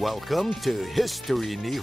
Welcome to History ni.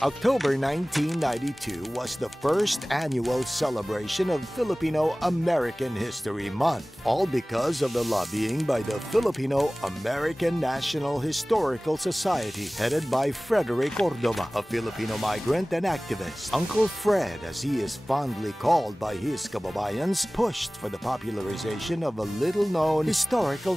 October 1992 was the first annual celebration of Filipino American History Month, all because of the lobbying by the Filipino American National Historical Society, headed by Frederic Cordova, a Filipino migrant and activist. Uncle Fred, as he is fondly called by his kababayans, pushed for the popularization of a little-known historical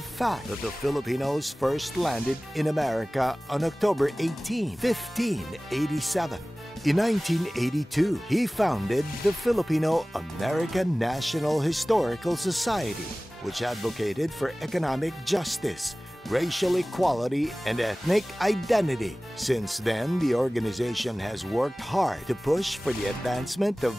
fact that the Filipinos first landed in America on October 18, 1587. In 1982, he founded the Filipino American National Historical Society, which advocated for economic justice, racial equality, and ethnic identity. Since then, the organization has worked hard to push for the advancement of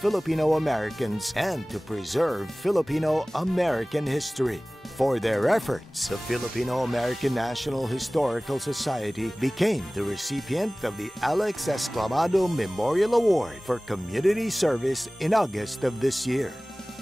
Filipino Americans and to preserve Filipino American history. For their efforts, the Filipino American National Historical Society became the recipient of the Alex Esclamado Memorial Award for Community Service in August of this year.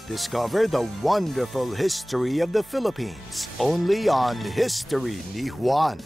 Discover the wonderful history of the Philippines only on History ni Juan.